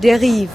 Derive.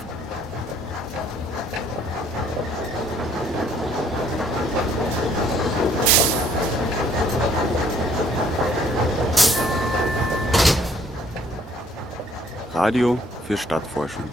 Radio für Stadtforschung.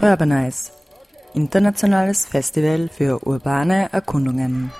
Urbanize, internationales Festival für urbane Erkundungen.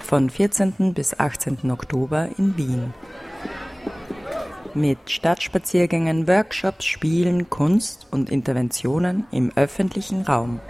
Von 14. bis 18. Oktober in Wien. Mit Stadtspaziergängen, Workshops, Spielen, Kunst und Interventionen im öffentlichen Raum.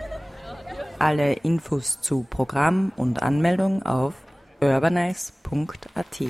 Alle Infos zu Programm und Anmeldung auf urbanize.at.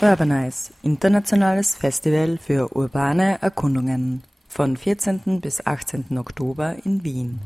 Urbanize, internationales Festival für urbane Erkundungen von 14. bis 18. Oktober in Wien.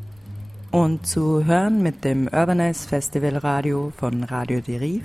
Und zu hören mit dem Urbanize Festival Radio von Radio Deriv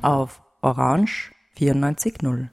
auf Orange 94.0.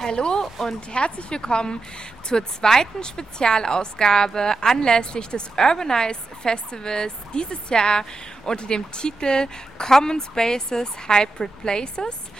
Hallo und herzlich willkommen zur zweiten Spezialausgabe anlässlich des Urbanize Festivals dieses Jahr unter dem Titel Common Spaces Hybrid Places.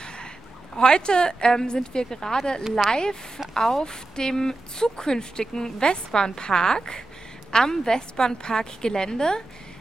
Heute ähm, sind wir gerade live auf dem zukünftigen Westbahnpark am Westbahnpark-Gelände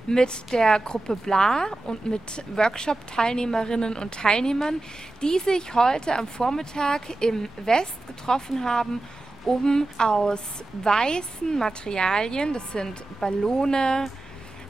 mit der Gruppe Bla und mit Workshop-Teilnehmerinnen und Teilnehmern, die sich heute am Vormittag im West getroffen haben, um aus weißen Materialien, das sind Ballone,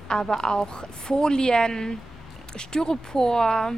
aber auch Folien, Styropor,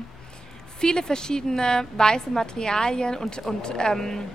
viele verschiedene weiße Materialien und, und ähm,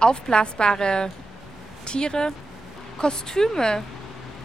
aufblasbare Tiere, Kostüme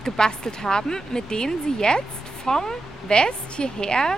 gebastelt haben, mit denen sie jetzt vom West hierher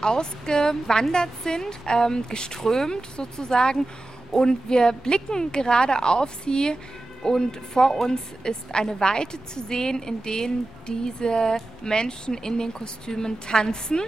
ausgewandert sind, ähm, geströmt sozusagen. Und wir blicken gerade auf sie und vor uns ist eine Weite zu sehen, in denen diese Menschen in den Kostümen tanzen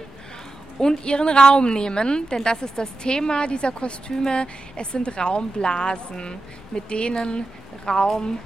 und ihren Raum nehmen, denn das ist das Thema dieser Kostüme. Es sind Raumblasen, mit denen Raum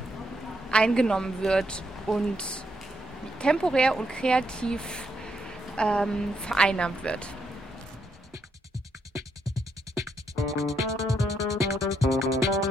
eingenommen wird und temporär und kreativ ähm, vereinnahmt wird. mit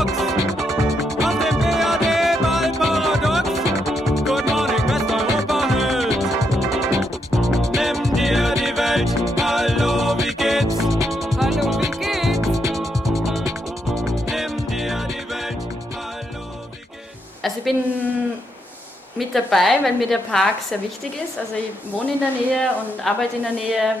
dabei, weil mir der Park sehr wichtig ist. Also ich wohne in der Nähe und arbeite in der Nähe,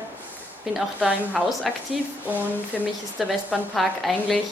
bin auch da im Haus aktiv und für mich ist der Westbahnpark eigentlich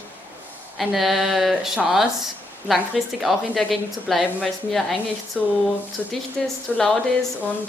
eine Chance, langfristig auch in der Gegend zu bleiben, weil es mir eigentlich zu, zu dicht ist, zu laut ist und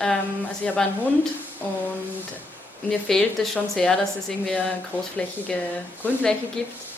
ähm, also ich habe einen Hund und mir fehlt es schon sehr, dass es irgendwie eine großflächige Grünfläche gibt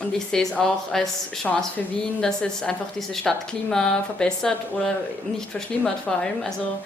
und ich sehe es auch als Chance für Wien, dass es einfach dieses Stadtklima verbessert oder nicht verschlimmert vor allem. Also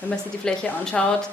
wenn man sich die Fläche anschaut,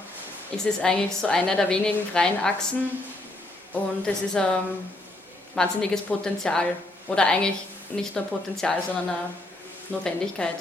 ist es eigentlich so eine der wenigen freien Achsen und es ist ein wahnsinniges Potenzial oder eigentlich nicht nur Potenzial, sondern eine Notwendigkeit.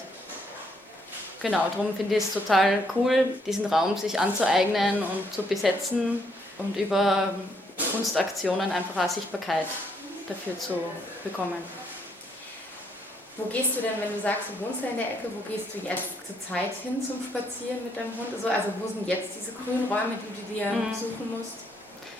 Genau, darum finde ich es total cool, diesen Raum sich anzueignen und zu besetzen und über Kunstaktionen einfach auch Sichtbarkeit dafür zu bekommen. Wo gehst du denn, wenn du sagst, du wohnst ja in der Ecke, wo gehst du jetzt zur Zeit hin zum Spazieren mit deinem Hund? Also, also wo sind jetzt diese grünen Räume, die du dir mhm. besuchen musst?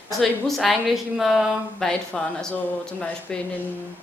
Also ich muss eigentlich immer weit fahren, also zum Beispiel in den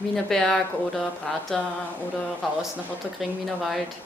Wienerberg oder Prater oder raus nach Otterkring, Wienerwald.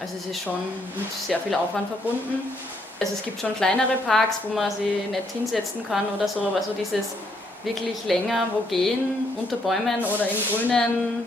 Also es ist schon mit sehr viel Aufwand verbunden. Also es gibt schon kleinere Parks, wo man sich nicht hinsetzen kann oder so, aber so dieses wirklich länger wo gehen, unter Bäumen oder im Grünen,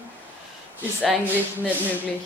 ist eigentlich nicht möglich.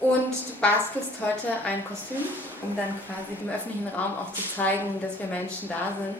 Und du bastelst heute ein Kostüm, um dann quasi im öffentlichen Raum auch zu zeigen, dass wir Menschen da sind.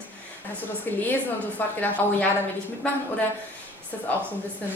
Hast du das gelesen und sofort gedacht, oh ja, da will ich mitmachen? Oder ist das auch so ein bisschen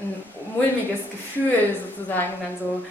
ein mulmiges Gefühl sozusagen, dann so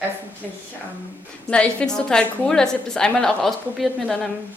öffentlich. Ähm, Na, ich finde es total cool. Also ich habe das einmal auch ausprobiert mit einem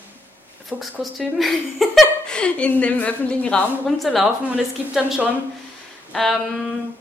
Fuchskostüm in dem öffentlichen Raum rumzulaufen und es gibt dann schon ähm,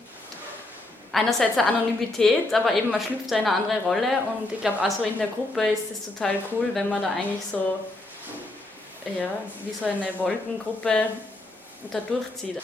einerseits eine Anonymität, aber eben man schlüpft in eine andere Rolle und ich glaube auch so in der Gruppe ist es total cool, wenn man da eigentlich so ja, wie so eine Wolkengruppe da durchzieht.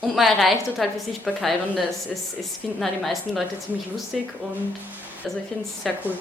Und man erreicht total viel Sichtbarkeit und es, es, es finden auch die meisten Leute ziemlich lustig und also ich finde es sehr cool.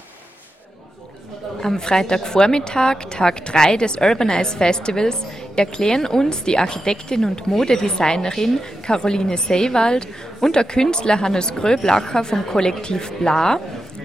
Am Freitagvormittag, Tag 3 des Urbanize Festivals, erklären uns die Architektin und Modedesignerin Caroline Seywald und der Künstler Hannes Gröblacher vom Kollektiv Bla,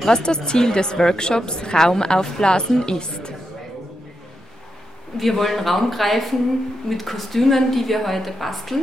was das Ziel des Workshops Raum aufblasen ist. Wir wollen Raum greifen mit Kostümen, die wir heute basteln,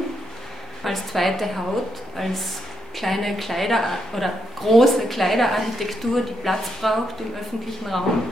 als zweite Haut, als kleine Kleider oder große Kleiderarchitektur, die Platz braucht im öffentlichen Raum.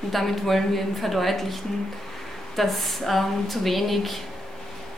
Und damit wollen wir eben verdeutlichen, dass ähm, zu wenig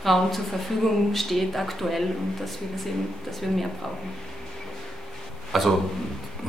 Raum zur Verfügung steht aktuell und dass wir, das eben, dass wir mehr brauchen. Also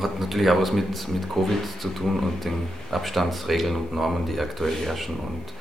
hat natürlich auch was mit, mit Covid zu tun und den Abstandsregeln und Normen, die aktuell herrschen. Und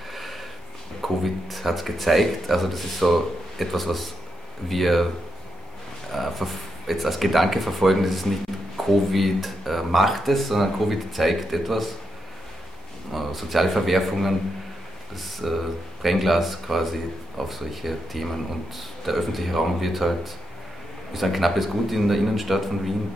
Covid hat es gezeigt. Also das ist so etwas, was wir äh, jetzt als Gedanke verfolgen. Das ist nicht Covid äh, macht es, sondern Covid zeigt etwas. Äh, soziale Verwerfungen, das äh, Brennglas quasi auf solche Themen. Und der öffentliche Raum wird halt, ist ein knappes Gut in der Innenstadt von Wien,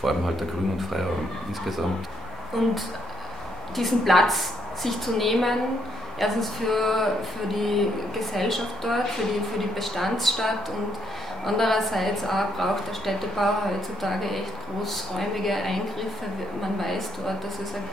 vor allem halt der Grün- und Freiraum insgesamt. Und diesen Platz sich zu nehmen, erstens für, für die Gesellschaft dort, für die, für die Bestandsstadt und andererseits auch braucht der Städtebau heutzutage echt großräumige Eingriffe. Man weiß dort, dass es eine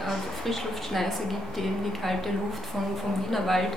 Frischluftschneise gibt, die eben die kalte Luft vom, vom Wienerwald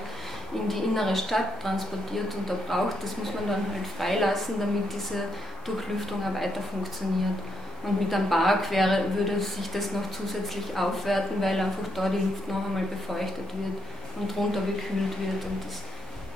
in die innere Stadt transportiert und da braucht, das muss man dann halt freilassen, damit diese Durchlüftung auch weiter funktioniert. Und mit einem Park wäre, würde sich das noch zusätzlich aufwerten, weil einfach da die Luft noch einmal befeuchtet wird und runtergekühlt wird. Und das,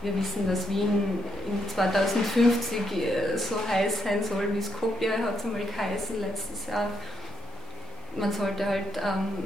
wir wissen, dass Wien in 2050 äh, so heiß sein soll wie Skopje, hat es einmal geheißen letztes Jahr. Man sollte halt ähm,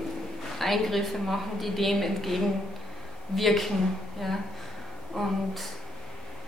Eingriffe machen, die dem entgegenwirken. Ja. Und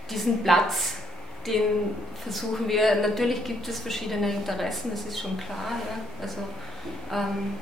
diesen Platz, den versuchen wir, natürlich gibt es verschiedene Interessen, das ist schon klar. Ja. Also, ähm,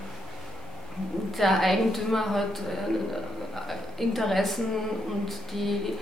der Eigentümer hat äh, Interessen und die,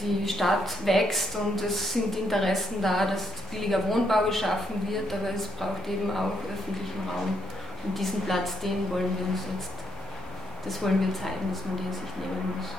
die Stadt wächst und es sind Interessen da, dass billiger Wohnbau geschaffen wird, aber es braucht eben auch öffentlichen Raum. Und diesen Platz, den wollen wir uns jetzt, das wollen wir zeigen, dass man den sich nehmen muss.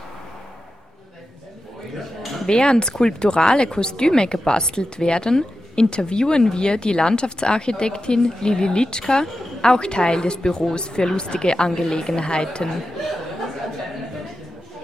Während skulpturale Kostüme gebastelt werden, interviewen wir die Landschaftsarchitektin Lili Litschka, auch Teil des Büros für lustige Angelegenheiten.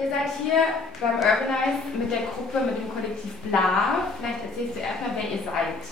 Ihr seid hier beim Urbanize mit der Gruppe, mit dem Kollektiv BLA. Vielleicht erzählst du erstmal, wer ihr seid.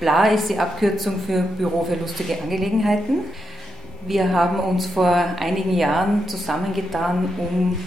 BLA ist die Abkürzung für Büro für lustige Angelegenheiten. Wir haben uns vor einigen Jahren zusammengetan, um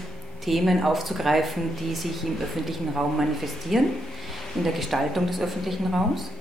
Themen aufzugreifen, die sich im öffentlichen Raum manifestieren, in der Gestaltung des öffentlichen Raums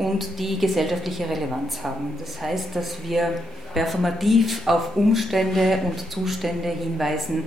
und die gesellschaftliche Relevanz haben. Das heißt, dass wir performativ auf Umstände und Zustände hinweisen,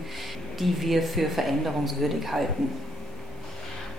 die wir für veränderungswürdig halten.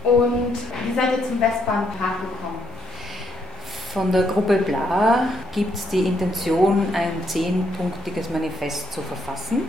Und wie seid ihr zum Westbahnpark gekommen? Von der Gruppe Bla gibt es die Intention, ein zehnpunktiges Manifest zu verfassen.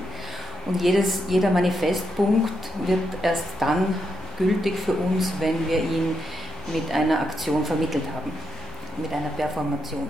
Und jedes, jeder Manifestpunkt wird erst dann gültig für uns, wenn wir ihn mit einer Aktion vermittelt haben mit einer Performation.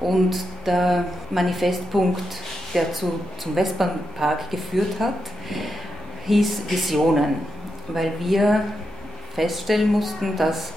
Und der Manifestpunkt, der zu, zum Westbahnpark geführt hat, hieß Visionen, weil wir feststellen mussten, dass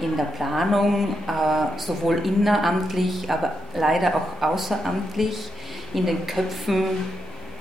in der Planung äh, sowohl inneramtlich, aber leider auch außeramtlich in den Köpfen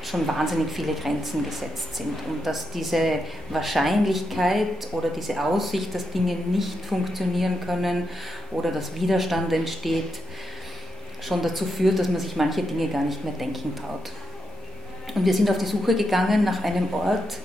schon wahnsinnig viele Grenzen gesetzt sind und dass diese Wahrscheinlichkeit oder diese Aussicht, dass Dinge nicht funktionieren können oder dass Widerstand entsteht, schon dazu führt, dass man sich manche Dinge gar nicht mehr denken traut. Und wir sind auf die Suche gegangen nach einem Ort,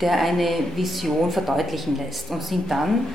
der eine Vision verdeutlichen lässt und sind dann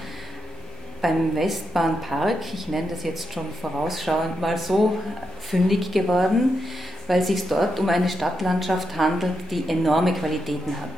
beim Westbahnpark, ich nenne das jetzt schon vorausschauend mal so, fündig geworden, weil es sich dort um eine Stadtlandschaft handelt, die enorme Qualitäten hat,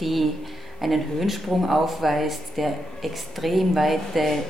die einen Höhensprung aufweist, der extrem weite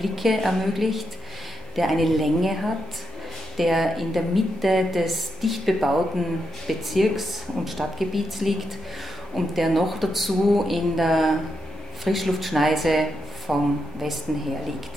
Blicke ermöglicht, der eine Länge hat, der in der Mitte des dicht bebauten Bezirks- und Stadtgebiets liegt und der noch dazu in der Frischluftschneise vom Westen her liegt.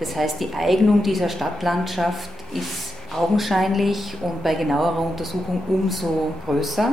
Das heißt, die Eignung dieser Stadtlandschaft ist augenscheinlich und bei genauerer Untersuchung umso größer.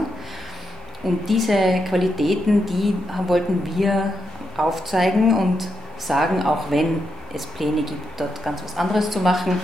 Und diese Qualitäten, die wollten wir aufzeigen und sagen, auch wenn es Pläne gibt, dort ganz was anderes zu machen,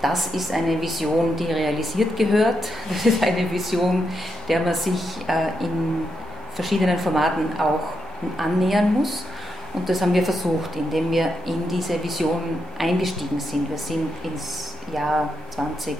das ist eine Vision, die realisiert gehört. Das ist eine Vision, der man sich äh, in verschiedenen Formaten auch annähern muss. Und das haben wir versucht, indem wir in diese Vision eingestiegen sind. Wir sind ins Jahr 20,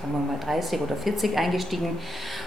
sagen wir mal 30 oder 40 eingestiegen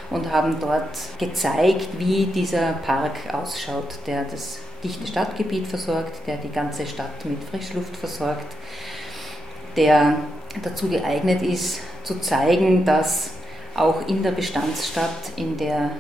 und haben dort gezeigt, wie dieser Park ausschaut, der das dichte Stadtgebiet versorgt, der die ganze Stadt mit Frischluft versorgt, der dazu geeignet ist, zu zeigen, dass auch in der Bestandsstadt, in der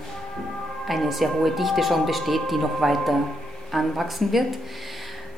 eine sehr hohe Dichte schon besteht, die noch weiter anwachsen wird,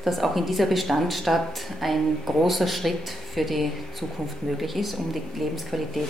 dass auch in dieser Bestandsstadt ein großer Schritt für die Zukunft möglich ist, um die Lebensqualität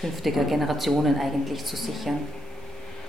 künftiger Generationen eigentlich zu sichern.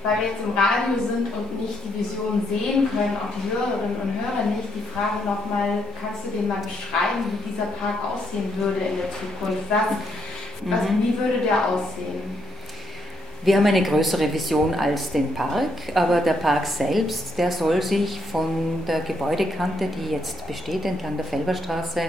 Weil wir jetzt im Radio sind und nicht die Vision sehen können, auch die Hörerinnen und Hörer nicht, die Frage nochmal, kannst du den mal beschreiben, wie dieser Park aussehen würde in der Zukunft? Was, was, mhm. Wie würde der aussehen? Wir haben eine größere Vision als den Park, aber der Park selbst, der soll sich von der Gebäudekante, die jetzt besteht entlang der Felberstraße,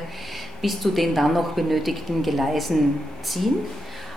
bis zu den dann noch benötigten Gleisen ziehen,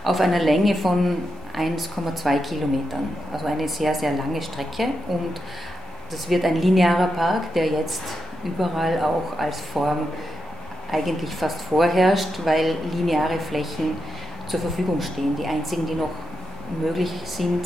auf einer Länge von 1,2 Kilometern, also eine sehr, sehr lange Strecke. Und das wird ein linearer Park, der jetzt überall auch als Form eigentlich fast vorherrscht, weil lineare Flächen zur Verfügung stehen. Die einzigen, die noch möglich sind,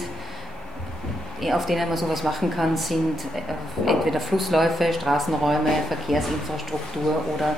auf denen man sowas machen kann, sind äh, entweder Flussläufe, Straßenräume, Verkehrsinfrastruktur oder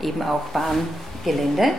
eben auch Bahngelände.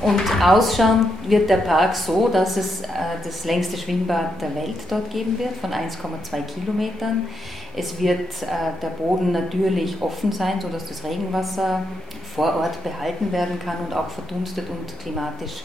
Und ausschauen wird der Park so, dass es äh, das längste Schwimmbad der Welt dort geben wird, von 1,2 Kilometern. Es wird äh, der Boden natürlich offen sein, sodass das Regenwasser vor Ort behalten werden kann und auch verdunstet und klimatisch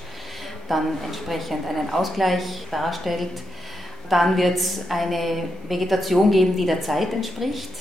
dann entsprechend einen Ausgleich darstellt. Dann wird es eine Vegetation geben, die der Zeit entspricht.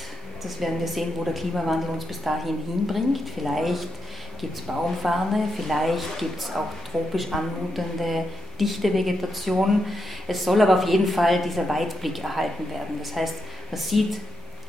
Das werden wir sehen, wo der Klimawandel uns bis dahin hinbringt. Vielleicht gibt es Baumfarne, vielleicht gibt es auch tropisch anmutende dichte Vegetation. Es soll aber auf jeden Fall dieser Weitblick erhalten werden. Das heißt, man sieht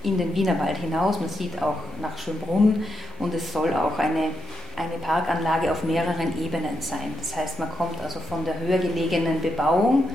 in den Wienerwald hinaus, man sieht auch nach Schönbrunn und es soll auch eine eine Parkanlage auf mehreren Ebenen sein. Das heißt, man kommt also von der höher gelegenen Bebauung,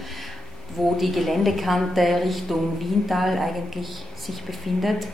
wo die Geländekante Richtung Wiental eigentlich sich befindet,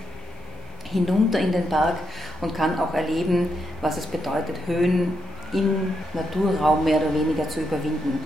hinunter in den Park und kann auch erleben, was es bedeutet, Höhen im Naturraum mehr oder weniger zu überwinden.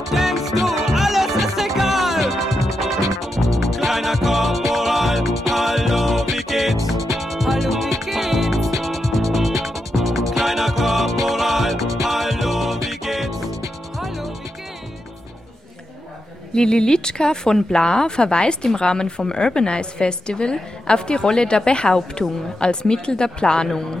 Lili Litschka von Bla verweist im Rahmen vom Urbanize Festival auf die Rolle der Behauptung als Mittel der Planung.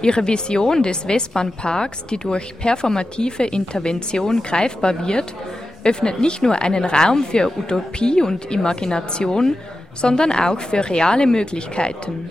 Ihre Vision des Westbahnparks, die durch performative Intervention greifbar wird, öffnet nicht nur einen Raum für Utopie und Imagination, sondern auch für reale Möglichkeiten.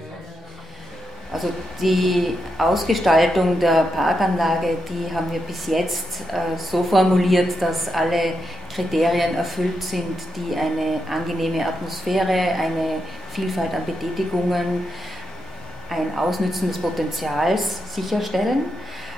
Also die Ausgestaltung der Parkanlage, die haben wir bis jetzt äh, so formuliert, dass alle Kriterien erfüllt sind, die eine angenehme Atmosphäre, eine Vielfalt an Betätigungen, ein Ausnützen des Potenzials sicherstellen.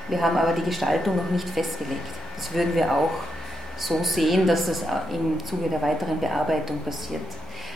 Wir haben aber die Gestaltung noch nicht festgelegt. Das würden wir auch so sehen, dass das im Zuge der weiteren Bearbeitung passiert.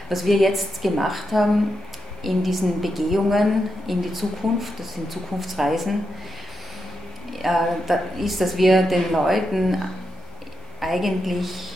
Was wir jetzt gemacht haben in diesen Begehungen in die Zukunft, das sind Zukunftsreisen, äh, ist, dass wir den Leuten eigentlich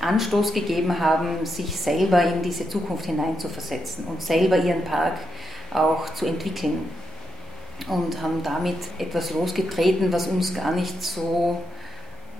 Anstoß gegeben haben, sich selber in diese Zukunft hineinzuversetzen und selber ihren Park auch zu entwickeln. Und haben damit etwas losgetreten, was uns gar nicht so,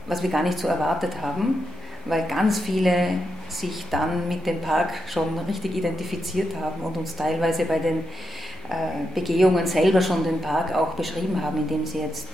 was wir gar nicht so erwartet haben, weil ganz viele sich dann mit dem Park schon richtig identifiziert haben und uns teilweise bei den äh, Begehungen selber schon den Park auch beschrieben haben, in dem sie jetzt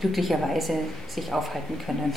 glücklicherweise sich aufhalten können.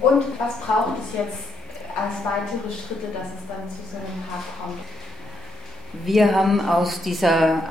Und was braucht es jetzt als weitere Schritte, dass es dann zu so einem Park kommt? Wir haben aus, dieser,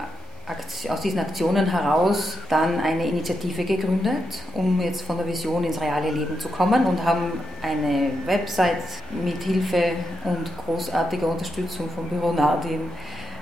aus diesen Aktionen heraus dann eine Initiative gegründet, um jetzt von der Vision ins reale Leben zu kommen und haben eine Website mit Hilfe und großartiger Unterstützung vom Büro Nardim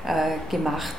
äh, gemacht,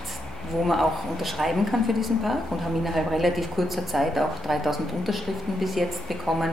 wo man auch unterschreiben kann für diesen Park und haben innerhalb relativ kurzer Zeit auch 3000 Unterschriften bis jetzt bekommen.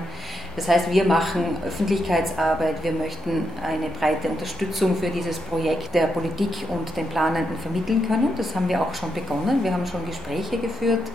Das heißt, wir machen Öffentlichkeitsarbeit, wir möchten eine breite Unterstützung für dieses Projekt der Politik und den Planenden vermitteln können. Das haben wir auch schon begonnen. Wir haben schon Gespräche geführt,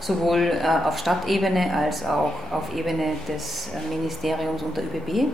sowohl äh, auf Stadtebene als auch auf Ebene des äh, Ministeriums und der ÖBB,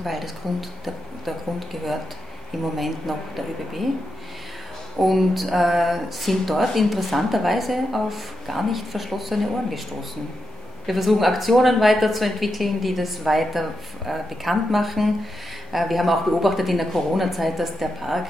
weil das Grund, der, der Grund gehört im Moment noch der ÖBB und äh, sind dort interessanterweise auf gar nicht verschlossene Ohren gestoßen. Wir versuchen Aktionen weiterzuentwickeln, die das weiter äh, bekannt machen. Äh, wir haben auch beobachtet in der Corona-Zeit, dass der Park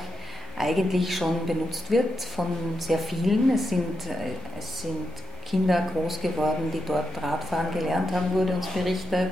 eigentlich schon benutzt wird von sehr vielen. Es sind, äh, es sind Kinder groß geworden, die dort Radfahren gelernt haben, wurde uns berichtet.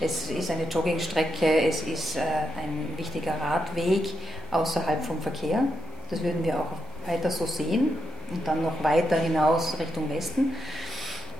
Es ist eine Joggingstrecke, es ist äh, ein wichtiger Radweg außerhalb vom Verkehr. Das würden wir auch weiter so sehen und dann noch weiter hinaus Richtung Westen.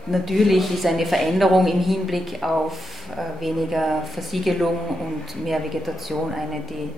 Natürlich ist eine Veränderung im Hinblick auf äh, weniger Versiegelung und mehr Vegetation eine, die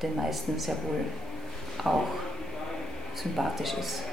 den meisten sehr wohl auch sympathisch ist.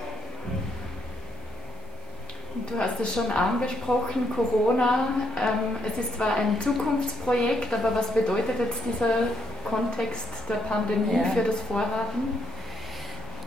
Du hast es schon angesprochen, Corona. Ähm, es ist zwar ein Zukunftsprojekt, aber was bedeutet jetzt dieser Kontext der Pandemie ja. für das Vorhaben?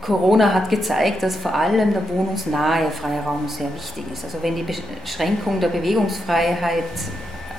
Corona hat gezeigt, dass vor allem der wohnungsnahe Freiraum sehr wichtig ist. Also wenn die Beschränkung der Bewegungsfreiheit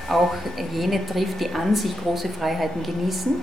auch jene trifft, die an sich große Freiheiten genießen,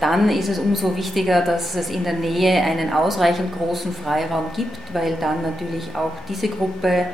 dann ist es umso wichtiger, dass es in der Nähe einen ausreichend großen Freiraum gibt, weil dann natürlich auch diese Gruppe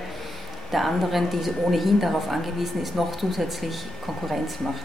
der anderen, die ohnehin darauf angewiesen ist, noch zusätzlich Konkurrenz macht.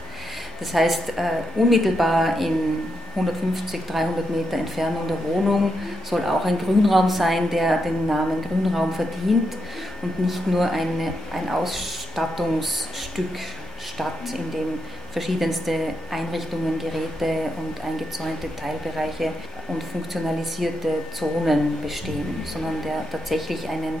Das heißt, äh, unmittelbar in 150, 300 Meter Entfernung der Wohnung soll auch ein Grünraum sein, der den Namen Grünraum verdient und nicht nur eine, ein Ausstattungsstück Stadt, in dem verschiedenste Einrichtungen, Geräte und eingezäunte Teilbereiche und funktionalisierte Zonen bestehen, sondern der tatsächlich einen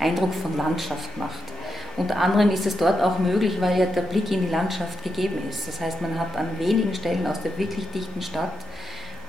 Eindruck von Landschaft macht. Unter anderem ist es dort auch möglich, weil ja der Blick in die Landschaft gegeben ist. Das heißt, man hat an wenigen Stellen aus der wirklich dichten Stadt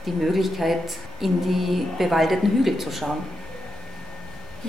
die Möglichkeit, in die bewaldeten Hügel zu schauen.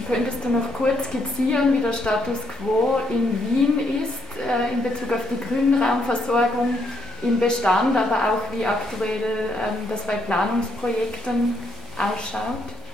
Könntest du noch kurz skizzieren, wie der Status quo in Wien ist äh, in Bezug auf die Grünraumversorgung im Bestand, aber auch wie aktuell ähm, das bei Planungsprojekten ausschaut?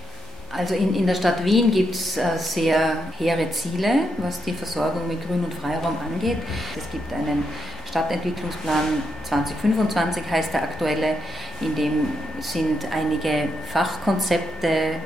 Also in, in der Stadt Wien gibt es äh, sehr hehre Ziele, was die Versorgung mit Grün- und Freiraum angeht. Es gibt einen Stadtentwicklungsplan 2025, heißt der aktuelle, in dem sind einige Fachkonzepte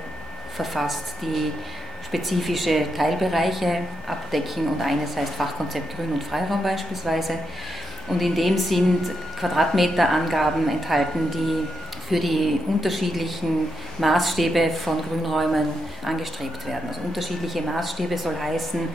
verfasst, die spezifische Teilbereiche abdecken und eines heißt Fachkonzept Grün- und Freiraum beispielsweise. Und in dem sind Quadratmeterangaben enthalten, die für die unterschiedlichen Maßstäbe von Grünräumen angestrebt werden. Also unterschiedliche Maßstäbe soll heißen,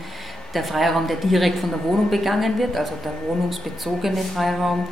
der Freiraum, der direkt von der Wohnung begangen wird, also der wohnungsbezogene Freiraum,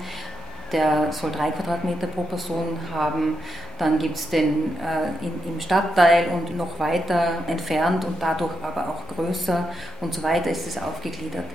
der soll drei Quadratmeter pro Person haben. Dann gibt es den äh, in, im Stadtteil und noch weiter entfernt und dadurch aber auch größer und so weiter ist es aufgegliedert.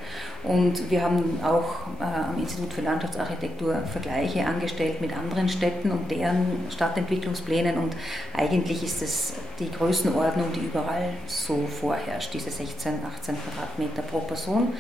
Und wir haben auch äh, am Institut für Landschaftsarchitektur Vergleiche angestellt mit anderen Städten und deren Stadtentwicklungsplänen und eigentlich ist es die Größenordnung, die überall so vorherrscht, diese 16, 18 Quadratmeter pro Person.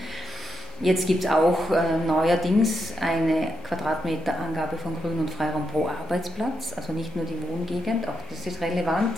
Jetzt gibt es auch äh, neuerdings eine Quadratmeterangabe von Grün- und Freiraum pro Arbeitsplatz, also nicht nur die Wohngegend, auch das ist relevant,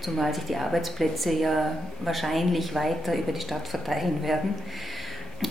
zumal sich die Arbeitsplätze ja wahrscheinlich weiter über die Stadt verteilen werden.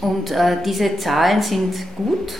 Und äh, diese Zahlen sind gut,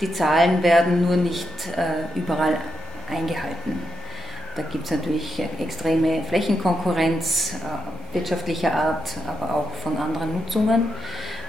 die Zahlen werden nur nicht äh, überall eingehalten. Da gibt es natürlich extreme Flächenkonkurrenz äh, wirtschaftlicher Art, aber auch von anderen Nutzungen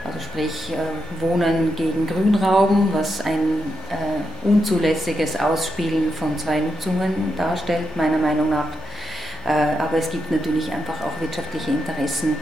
also sprich äh, Wohnen gegen Grünraum, was ein äh, unzulässiges Ausspielen von zwei Nutzungen darstellt, meiner Meinung nach. Äh, aber es gibt natürlich einfach auch wirtschaftliche Interessen,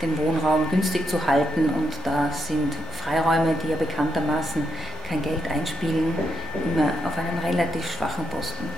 den Wohnraum günstig zu halten und da sind Freiräume, die ja bekanntermaßen kein Geld einspielen, immer auf einem relativ schwachen Posten.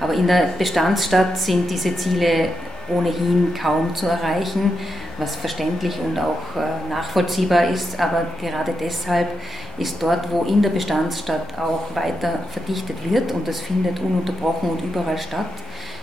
Aber in der Bestandsstadt sind diese Ziele ohnehin kaum zu erreichen, was verständlich und auch äh, nachvollziehbar ist. Aber gerade deshalb ist dort, wo in der Bestandsstadt auch weiter verdichtet wird, und das findet ununterbrochen und überall statt,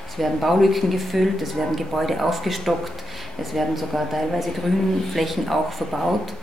es werden Baulücken gefüllt, es werden Gebäude aufgestockt, es werden sogar teilweise Grünflächen auch verbaut.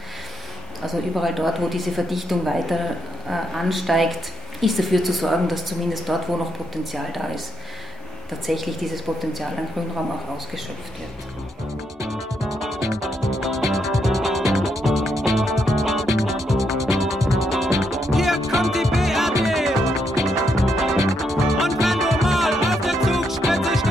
Also überall dort, wo diese Verdichtung weiter äh, ansteigt, ist dafür zu sorgen, dass zumindest dort, wo noch Potenzial da ist, tatsächlich dieses Potenzial an Grünraum auch ausgeschöpft wird.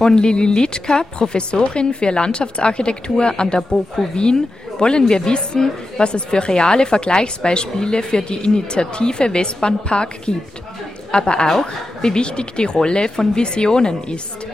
Von Lili Litschka, Professorin für Landschaftsarchitektur an der BOKU Wien, wollen wir wissen, was es für reale Vergleichsbeispiele für die Initiative Westbahnpark gibt, aber auch, wie wichtig die Rolle von Visionen ist.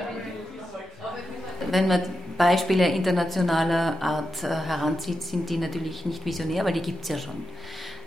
Wenn man Beispiele internationaler Art äh, heranzieht, sind die natürlich nicht visionär, weil die gibt es ja schon.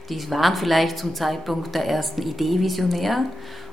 Die waren vielleicht zum Zeitpunkt der ersten Idee visionär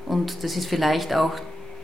und das ist vielleicht auch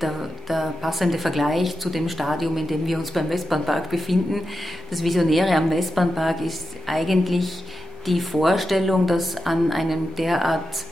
der, der, passende Vergleich zu dem Stadium, in dem wir uns beim Westbahnpark befinden. Das Visionäre am Westbahnpark ist eigentlich die Vorstellung, dass an einem derart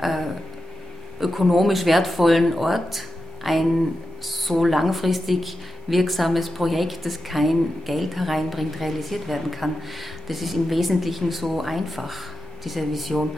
äh, ökonomisch wertvollen Ort ein so langfristig wirksames Projekt, das kein Geld hereinbringt, realisiert werden kann. Das ist im Wesentlichen so einfach diese Vision.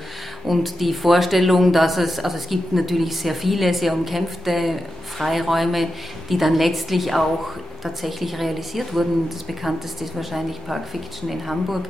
Und die Vorstellung, dass es, also es gibt natürlich sehr viele, sehr umkämpfte Freiräume, die dann letztlich auch tatsächlich realisiert wurden. Das bekannteste ist wahrscheinlich Park Fiction in Hamburg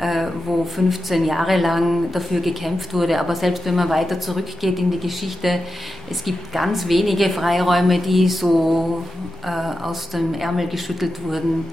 äh, wo 15 Jahre lang dafür gekämpft wurde. Aber selbst wenn man weiter zurückgeht in die Geschichte, es gibt ganz wenige Freiräume, die so äh, aus dem Ärmel geschüttelt wurden.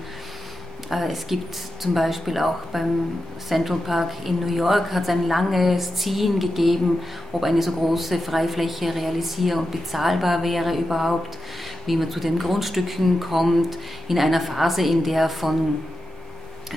Äh, es gibt zum Beispiel auch beim Central Park in New York hat es ein langes Ziehen gegeben, ob eine so große Freifläche realisier- und bezahlbar wäre überhaupt, wie man zu den Grundstücken kommt, in einer Phase, in der von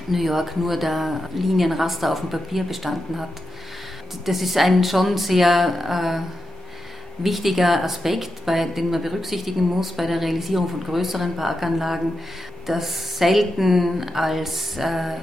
New York nur der Linienraster auf dem Papier bestanden hat. Das ist ein schon sehr äh, wichtiger Aspekt, bei, den man berücksichtigen muss bei der Realisierung von größeren Parkanlagen, das selten als, äh,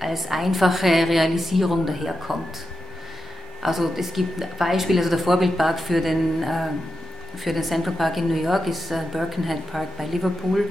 als einfache Realisierung daherkommt. Also es gibt Beispiele, also der Vorbildpark für den, äh, für den Central Park in New York ist äh, Birkenhead Park bei Liverpool,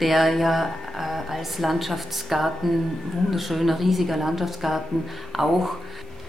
der ja äh, als Landschaftsgarten, wunderschöner, riesiger Landschaftsgarten, auch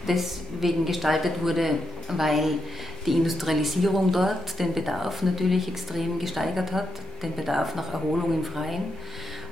deswegen gestaltet wurde, weil die Industrialisierung dort den Bedarf natürlich extrem gesteigert hat, den Bedarf nach Erholung im Freien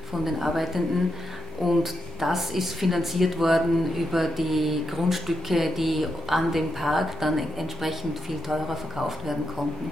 von den Arbeitenden. Und das ist finanziert worden über die Grundstücke, die an dem Park dann entsprechend viel teurer verkauft werden konnten.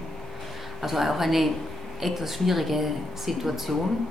Also auch eine etwas schwierige Situation.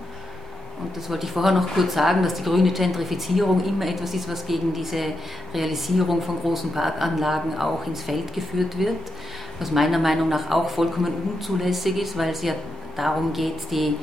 Und das wollte ich vorher noch kurz sagen, dass die grüne Gentrifizierung immer etwas ist, was gegen diese Realisierung von großen Parkanlagen auch ins Feld geführt wird, was meiner Meinung nach auch vollkommen unzulässig ist, weil es ja darum geht, die,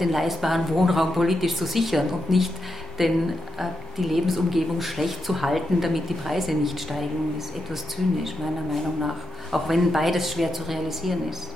den leistbaren Wohnraum politisch zu sichern und nicht den, äh, die Lebensumgebung schlecht zu halten, damit die Preise nicht steigen, ist etwas zynisch meiner Meinung nach, auch wenn beides schwer zu realisieren ist.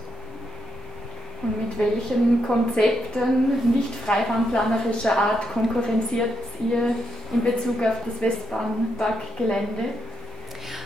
Und mit welchen Konzepten nicht freiraumplanerischer Art konkurrenziert ihr in Bezug auf das Westbahnparkgelände?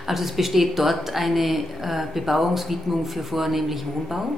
Also es besteht dort eine äh, Bebauungswidmung für vornehmlich Wohnbau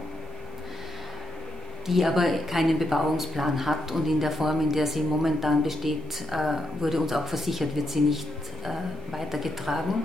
die aber keinen Bebauungsplan hat und in der Form, in der sie momentan besteht, äh, wurde uns auch versichert, wird sie nicht äh, weitergetragen.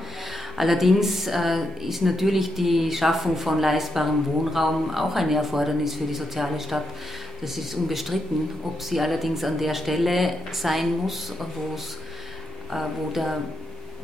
Allerdings äh, ist natürlich die Schaffung von leistbarem Wohnraum auch eine Erfordernis für die soziale Stadt. Das ist unbestritten. Ob sie allerdings an der Stelle sein muss, wo, der,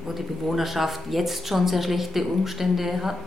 wo die Bewohnerschaft jetzt schon sehr schlechte Umstände hat,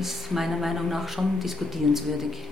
ist meiner Meinung nach schon diskutierenswürdig.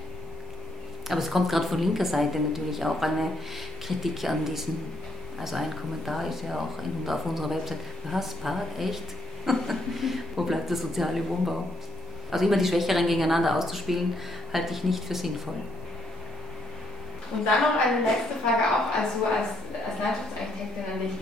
Aber es kommt gerade von linker Seite natürlich auch eine Kritik an diesen. Also ein Kommentar ist ja auch in, auf unserer Website, was, Park, echt? Wo bleibt der soziale Wohnbau? Also immer die Schwächeren gegeneinander auszuspielen, halte ich nicht für sinnvoll. Und dann noch eine letzte Frage auch also als, als Landschaftsarchitektin an dich.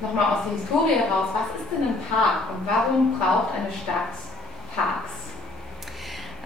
Nochmal aus der Historie heraus, was ist denn ein Park und warum braucht eine Stadt Parks?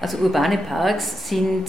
Also urbane Parks sind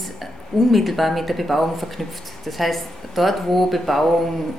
unmittelbar mit der Bebauung verknüpft. Das heißt, dort, wo Bebauung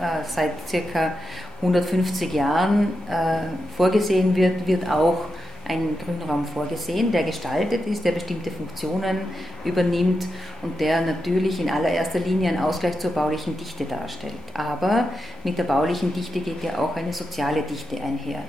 äh, seit circa 150 Jahren äh, vorgesehen wird, wird auch ein Grünraum vorgesehen, der gestaltet ist, der bestimmte Funktionen übernimmt und der natürlich in allererster Linie einen Ausgleich zur baulichen Dichte darstellt. Aber mit der baulichen Dichte geht ja auch eine soziale Dichte einher.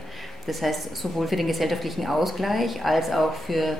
Das heißt, sowohl für den gesellschaftlichen Ausgleich als auch für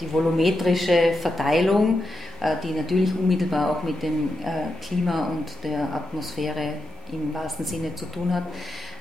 die volumetrische Verteilung, äh, die natürlich unmittelbar auch mit dem äh, Klima und der Atmosphäre im wahrsten Sinne zu tun hat,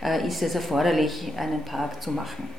äh, ist es erforderlich, einen Park zu machen.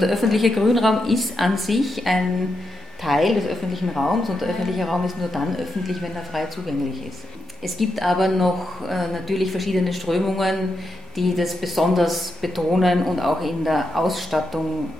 Der öffentliche Grünraum ist an sich ein Teil des öffentlichen Raums und der öffentliche Raum ist nur dann öffentlich, wenn er frei zugänglich ist. Es gibt aber noch natürlich verschiedene Strömungen, die das besonders betonen und auch in der Ausstattung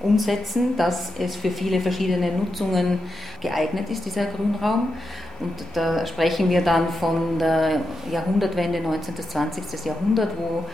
umsetzen, dass es für viele verschiedene Nutzungen geeignet ist, dieser Grünraum. Und da sprechen wir dann von der Jahrhundertwende 19. bis 20. Jahrhundert, wo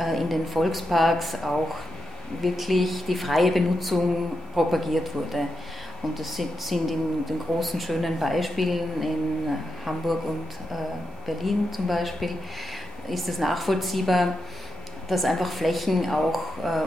äh, in den Volksparks auch wirklich die freie Benutzung propagiert wurde. Und das sind in den großen schönen Beispielen in Hamburg und äh, Berlin zum Beispiel, ist es nachvollziehbar, dass einfach Flächen auch äh,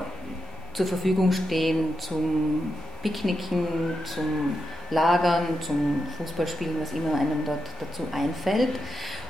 zur Verfügung stehen zum Picknicken, zum Lagern, zum Fußballspielen, was immer einem dort dazu einfällt.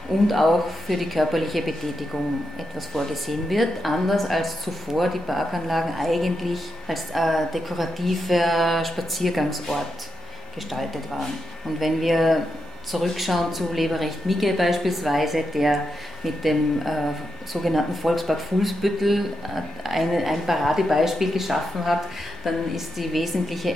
Und auch für die körperliche Betätigung etwas vorgesehen wird, anders als zuvor die Parkanlagen eigentlich als äh, dekorativer Spaziergangsort gestaltet waren. Und wenn wir zurückschauen zu Leberecht Migge beispielsweise, der mit dem äh, sogenannten Volkspark Fuhlsbüttel äh, ein, ein Paradebeispiel geschaffen hat, dann ist die wesentliche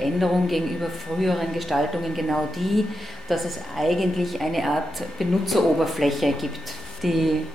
Änderung gegenüber früheren Gestaltungen genau die, dass es eigentlich eine Art Benutzeroberfläche gibt, die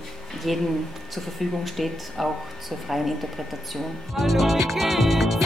jedem zur Verfügung steht, auch zur freien Interpretation. Hallo, wie geht's?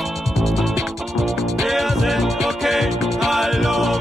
Wir sind okay. Hallo,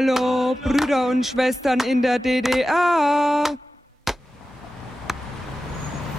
Hallo, Brüder und Schwestern in der DDR.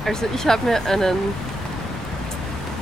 Also ich habe mir einen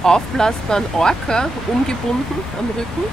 aufblasbaren Orca umgebunden am Rücken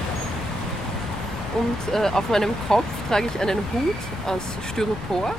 und äh, auf meinem Kopf trage ich einen Hut aus Styropor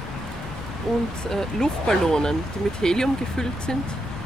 und äh, Luftballonen, die mit Helium gefüllt sind.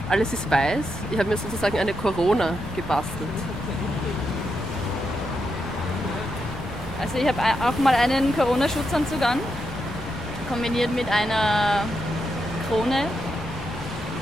Alles ist weiß. Ich habe mir sozusagen eine Corona gebastelt. Also ich habe auch mal einen Corona-Schutzanzug an, kombiniert mit einer Krone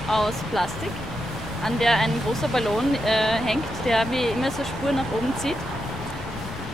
aus Plastik, an der ein großer Ballon äh, hängt, der wie immer so Spur nach oben zieht.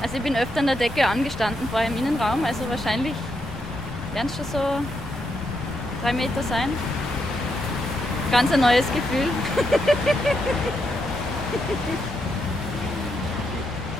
Also ich bin öfter an der Decke angestanden vorher im Innenraum, also wahrscheinlich werden es schon so drei Meter sein. Ganz ein neues Gefühl.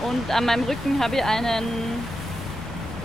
Und an meinem Rücken habe ich einen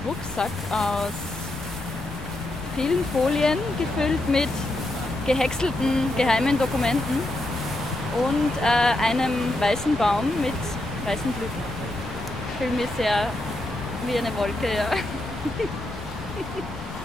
Rucksack aus vielen Folien gefüllt mit gehäckselten geheimen Dokumenten und äh, einem weißen Baum mit weißen Blüten. Ich fühle mich sehr wie eine Wolke, ja.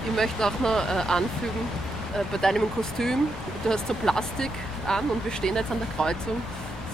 ich möchte auch noch äh, anfügen, äh, bei deinem Kostüm, du hast so Plastik an und wir stehen jetzt an der Kreuzung,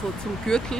so zum Gürtel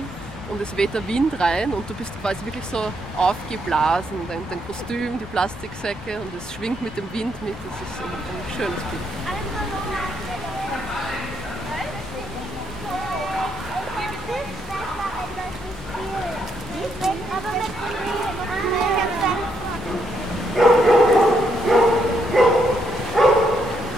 und es weht der Wind rein und du bist quasi wirklich so aufgeblasen. Dein, dein Kostüm, die Plastiksäcke und es schwingt mit dem Wind mit. Das ist ein, ein schönes Bild.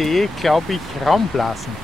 Sehe, glaube ich, Raumblasen.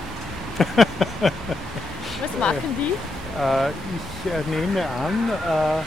Was machen die? Äh, ich äh, nehme an, äh,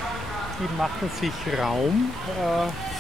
die machen sich Raum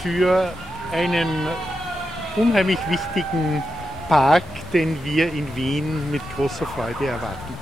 für einen unheimlich wichtigen Park, den wir in Wien mit großer Freude erwarten.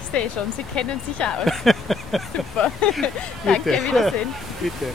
Ich sehe schon, Sie kennen sich aus. Super. Danke, Wiedersehen. Bitte.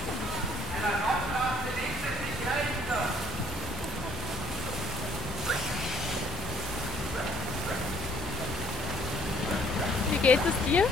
Wie geht es dir?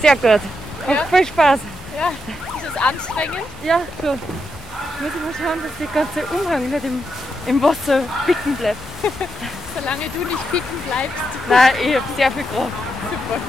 Sehr gut. Macht ja. viel Spaß. Ja. Ist es anstrengend? Ja. Muss ich mal schauen, dass der ganze Umhang nicht im, im Wasser picken bleibt. Solange du nicht picken bleibst. Nein, ich habe sehr viel Kraft. Super.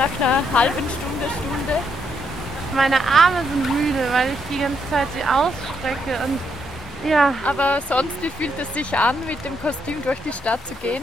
Nach einer halben Stunde, Stunde? Meine Arme sind müde, weil ich die ganze Zeit sie ausstrecke und ja. Aber sonst, wie fühlt es sich an, mit dem Kostüm durch die Stadt zu gehen?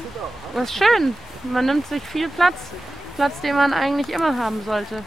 Das ist schön. Man nimmt sich viel Platz. Platz, den man eigentlich immer haben sollte.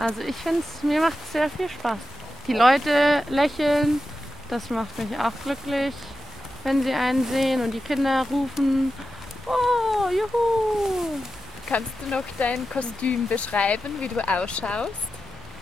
Also ich finde es, mir macht es sehr viel Spaß. Die Leute lächeln, das macht mich auch glücklich, wenn sie einen sehen und die Kinder rufen, oh, juhu. Kannst du noch dein Kostüm beschreiben, wie du ausschaust?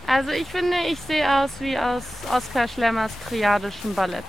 Also ich finde, ich sehe aus wie aus Oskar Schlemmers triadischem Ballett.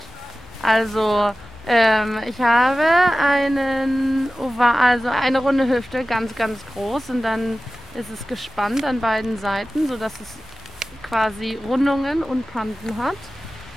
Also ähm, ich habe einen Oval, also eine runde Hüfte, ganz, ganz groß und dann ist es gespannt an beiden Seiten, sodass es quasi Rundungen und Kanten hat.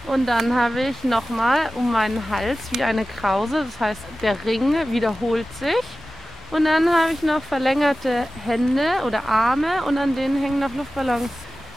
Und dann habe ich nochmal um meinen Hals wie eine Krause, das heißt der Ring wiederholt sich. Und dann habe ich noch verlängerte Hände oder Arme und an denen hängen noch Luftballons.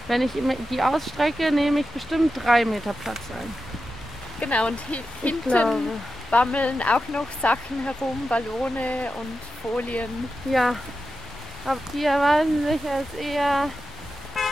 Wenn ich die ausstrecke, nehme ich bestimmt drei Meter Platz ein. Genau, und hinten bammeln auch noch Sachen herum, Ballone und Folien. Ja, aber die erweisen sich als eher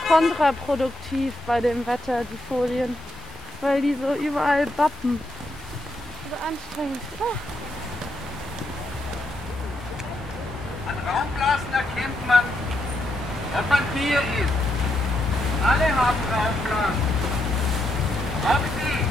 kontraproduktiv bei dem Wetter, die Folien, weil die so überall bappen. So anstrengend. Oh. An Raumblasen erkennt man, dass man hier ist. Alle haben Raumblasen. Auch Sie.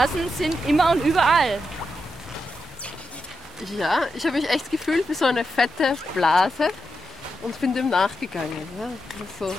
Raumblasen sind immer und überall. Ja, ich habe mich echt gefühlt wie so eine fette Blase und bin dem nachgegangen. Ja. So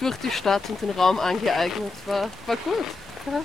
durch die Stadt und den Raum angeeignet. War, war gut. Ja.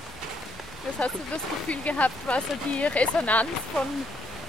Was hast du das Gefühl gehabt, war so die Resonanz von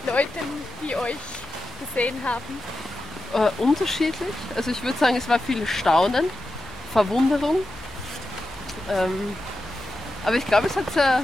Leuten, die euch gesehen haben? Äh, unterschiedlich. Also ich würde sagen, es war viel Staunen, Verwunderung. Ähm, aber ich glaube, es hat sehr,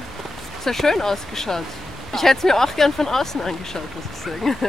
sehr schön ausgeschaut. Ich hätte es mir auch gern von außen angeschaut, muss ich sagen.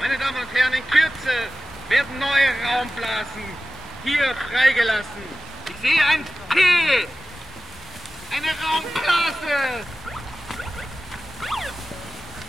Meine Damen und Herren, in Kürze werden neue Raumblasen hier freigelassen. Ich sehe ein P. Eine Raumblase.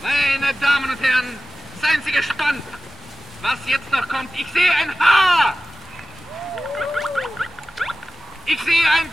Meine Damen und Herren, seien Sie gespannt, was jetzt noch kommt. Ich sehe ein H. Ich sehe ein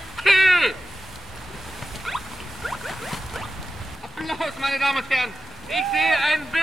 Applaus, meine Damen und Herren. Ich sehe ein B.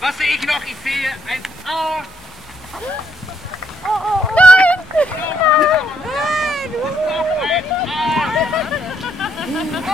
Was sehe ich noch? Ich sehe ein A. Oh, oh, oh. Nein! Nein! Noch ein A.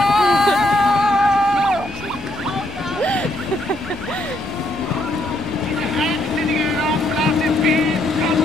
Diese einsinnige Raumblase B kommt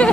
Komm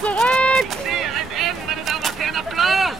zurück! Ich sehe ein M, meine Damen und Herren, Applaus!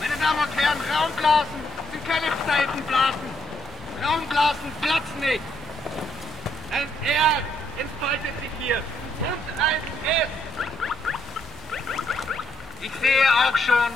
Meine Damen und Herren, Raumblasen sind keine Seitenblasen. Raumblasen platzen nicht. Ein R entfaltet sich hier. Und ein S. Ich sehe auch schon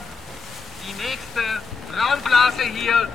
die nächste Raumblase hier.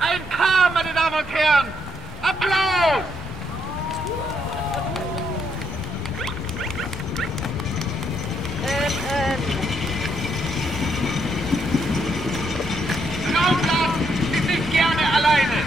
Ein K, meine Damen und Herren. Applaus! Ähm. Raumblasen, Sie sind gerne alleine.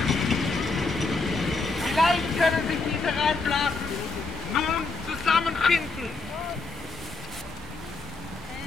Vielleicht können sich diese Raumblasen nun zusammenfinden.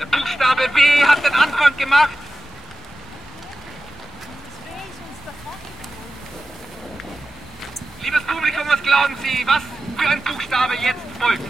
Der Buchstabe W hat den Anfang gemacht. Liebes Publikum, was glauben Sie, was für ein Buchstabe jetzt folgt?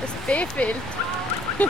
Das B fehlt. ja,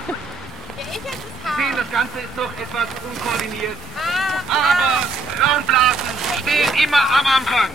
ich hätte das H. Sehen, das Ganze ist doch etwas unkoordiniert. Ah. Aber Raumblasen stehen immer am Anfang.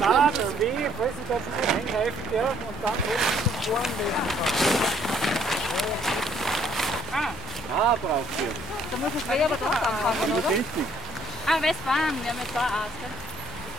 Da das W, falls Sie dazu eingreifen dürfen und dann holen Sie zum Vorn lesen Ah, braucht ihr. Da muss das W aber doch anfangen, Das ist oder? richtig. Ah, Westbahn, wir haben jetzt da Arzt, gell?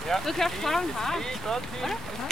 Ja. Du kannst fahren, ha?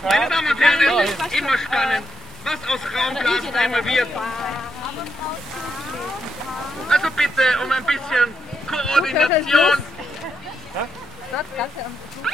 Meine Damen und Herren, immer spannend, was aus Raumblasen einmal wird. Also bitte um ein bisschen Koordination.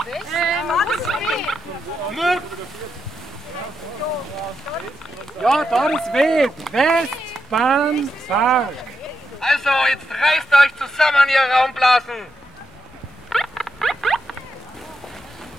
Weg. W? Ja, da ist W. Westbahnpark. Also, jetzt reißt euch zusammen, ihr Raumblasen.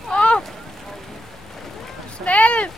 Oh! Schnell!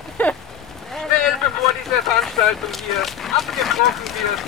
Schnell, bevor diese Veranstaltung hier abgebrochen wird.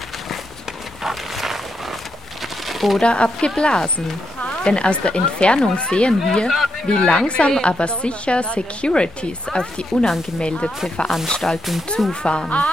Oder abgeblasen. Denn aus der Entfernung sehen wir, wie langsam aber sicher Securities auf die unangemeldete Veranstaltung zufahren.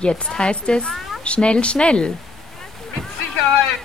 Jetzt heißt es schnell, schnell. Mit Sicherheit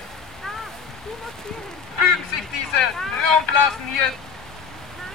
fügen sich diese Raumblasen hier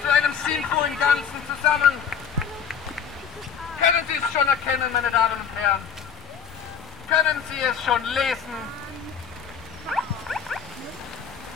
zu einem sinnvollen Ganzen zusammen. Schon erkennen, meine Damen und Herren? Können Sie es schon lesen?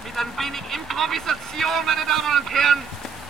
Mit ein wenig Improvisation, meine Damen und Herren,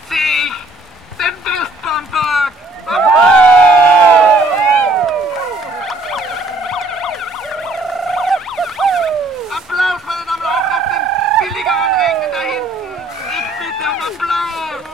sehe ich den Westbahnpark. Applaus, meine Damen, auch auf den billigeren Rängen da hinten. Ich bitte um Applaus.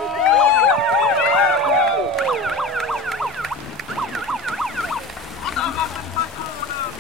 Und auch auf den Balkonen.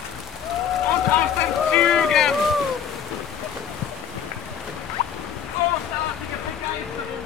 Und auf den Zügen. Großartige Begeisterung.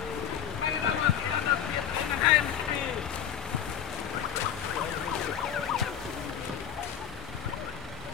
Meine Damen und Herren, das wird ein Heimspiel.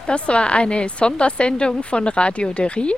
Das war eine Sondersendung von Radio de Rief,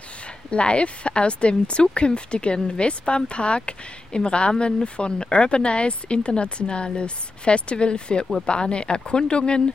live aus dem zukünftigen Westbahnpark im Rahmen von Urbanize Internationales Festival für urbane Erkundungen,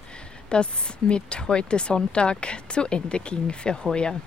das mit heute Sonntag zu Ende ging für heuer.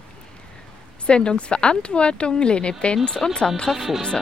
Sendungsverantwortung Lene Benz und Sandra Foser.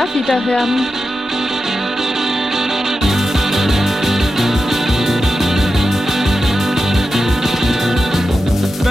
Auf Wiederhören!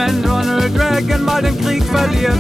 Wenn Ronald Reagan mal den Krieg verliert.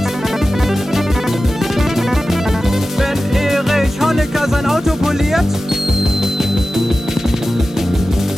Wenn Erich Honecker sein Auto poliert.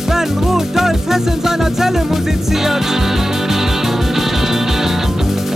Wenn Rudolf Hess in seiner Zelle musiziert.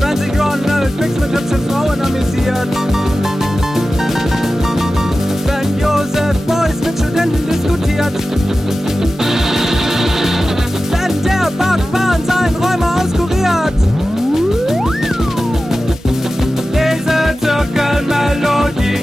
Wenn sich Ronald Mix mit hübschen Frauen amüsiert. Wenn Josef Beuys mit Studenten diskutiert. Wenn der Backwahn sein Räumer auskuriert. Diese Zirkelmelodie.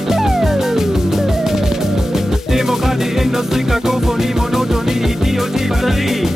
Demokratie, Industrie, Kakophonie, Monotonie, Idiotie, Batterie.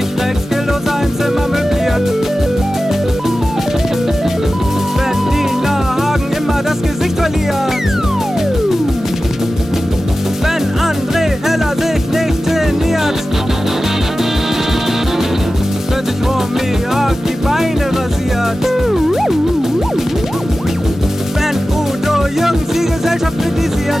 Udo Jürgens die Gesellschaft kritisiert.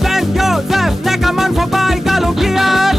Wenn Josef Neckermann vorbei galoppiert.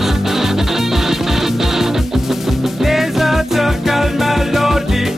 Diese Zirkelmelodie.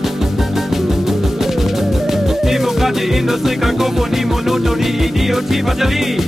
Demokratie, Industrie, Kakophonie, Monotonie, Idiotie, Batterie.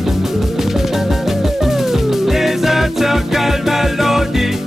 Diese Zirkelmelodie.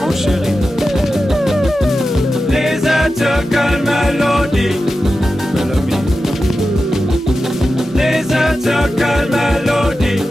Mon chéri. Diese Zirkelmelodie. attaques malodie.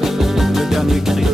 Le dernier cri.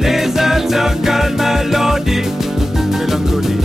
Les attaques malodie. Mélancolie.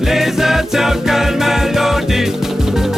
Les attaques malodie.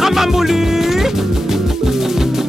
Ramambouli.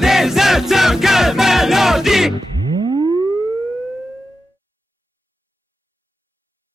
Les attaques malodie.